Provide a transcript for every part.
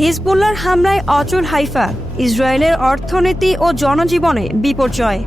হিজবুল্লার হামলায় অচল হাইফা, ইসরায়েলের অর্থনীতি ও জনজীবনে বিপর্যয়।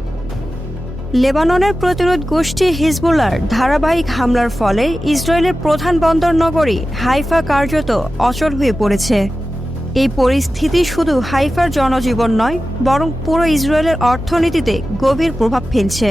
লেবাননের প্রতিরোধ গোষ্ঠী হিজবুল্লার ধারাবাহিক হামলার ফলে ইসরায়েলের প্রধান বন্দর নগরী হাইফা কার্যত অচল হয়ে পড়েছে। এই পরিস্থিতি শুধু হাইফার জনজীবন নয়, বরং পুরো ইসরায়েলের অর্থনীতিতে গভীর প্রভাব ফেলছে।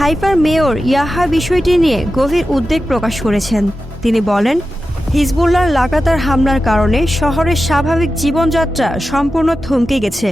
হাইফার মেয়র ইয়াহা বিষয়টি নিয়ে গভীর উদ্বেগ প্রকাশ করেছেন। তিনি বলেন হিজবুল্লার লাগাতার হামলার কারণে শহরের স্বাভাবিক জীবনযাত্রা সম্পূর্ণ থমকে গেছে।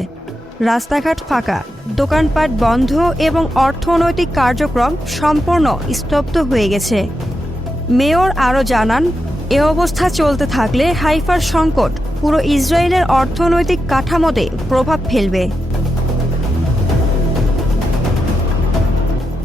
রাস্তাঘাট ফাঁকা, দোকানপাট বন্ধ এবং অর্থনৈতিক কার্যক্রম সম্পূর্ণ স্তব্ধ হয়ে গেছে। মেয়র আরও জানান, এ অবস্থা চলতে থাকলে হাইফার সংকট পুরো ইসরায়েলের অর্থনৈতিক কাঠামোতে প্রভাব ফেলবে।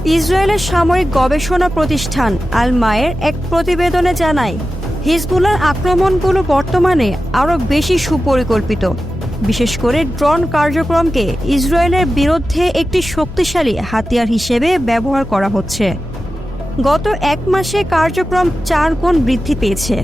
ইসরায়েলের সামরিক গবেষণা প্রতিষ্ঠান আল মায়ের এক প্রতিবেদনে জানায় হিজবুলার আক্রমণগুলো বর্তমানে আরও বেশি সুপরিকল্পিত। বিশেষ করে ড্রোন কার্যক্রমকে ইসরায়েলের বিরুদ্ধে একটি শক্তিশালী হাতিয়ার হিসেবে ব্যবহার করা হচ্ছে। গত এক মাসে কার্যক্রম চার গুণ বৃদ্ধি পেয়েছে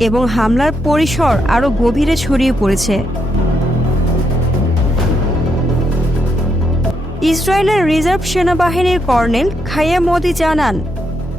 এবং হামলার পরিসর আরও গভীরে ছড়িয়ে পড়েছে। ইসরায়েলের রিজার্ভ সেনাবাহিনীর কর্নেল খাইয়া মোদি জানান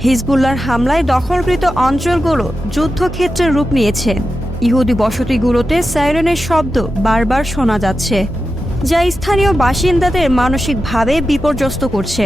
হিজবুল্লার হামলায় দখলকৃত অঞ্চলগুলো যুদ্ধক্ষেত্রের রূপ নিয়েছে। ইহুদি বসতিগুলোতে সাইরেনের শব্দ বারবার শোনা যাচ্ছে, যা স্থানীয় বাসিন্দাদের মানসিকভাবে বিপর্যস্ত করছে।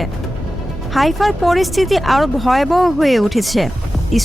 হাইফার পরিস্থিতি আরও ভয়াবহ হয়ে উঠেছে।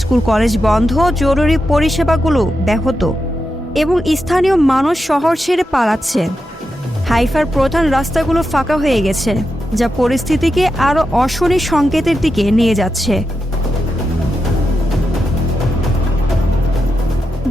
স্কুল কলেজ বন্ধ, জরুরি পরিষেবাগুলো ব্যাহত এবং স্থানীয় মানুষ শহর ছেড়ে পালাচ্ছে। হাইফার প্রধান রাস্তাগুলো ফাঁকা হয়ে গেছে, যা পরিস্থিতিকে আরও অশনি সংকেতের দিকে নিয়ে যাচ্ছে।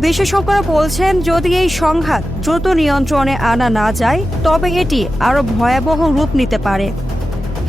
বিশেষজ্ঞরা বলছেন, যদি এই সংঘাত দ্রুত নিয়ন্ত্রণে আনা না যায়, তবে এটি আরও ভয়াবহ রূপ নিতে পারে।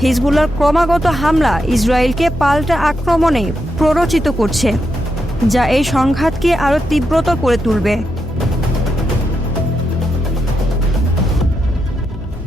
হিজবুল্লার ক্রমাগত হামলা ইসরায়েলকে পাল্টা আক্রমণে প্ররোচিত করছে, যা এই সংঘাতকে আরও তীব্রতর করে তুলবে।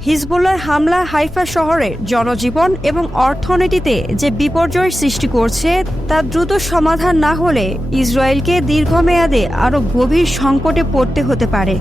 হিজবুল্লার হামলা হাইফা শহরে জনজীবন এবং অর্থনীতিতে যে বিপর্যয় সৃষ্টি করছে, তা দ্রুত সমাধান না হলে ইসরায়েলকে দীর্ঘমেয়াদে আরও গভীর সংকটে পড়তে হতে পারে।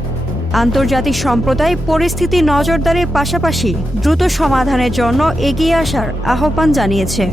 আন্তর্জাতিক সম্প্রদায় পরিস্থিতি নজরদারির পাশাপাশি দ্রুত সমাধানের জন্য এগিয়ে আসার আহ্বান জানিয়েছে।